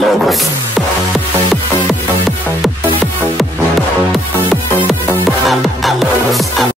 Lobos.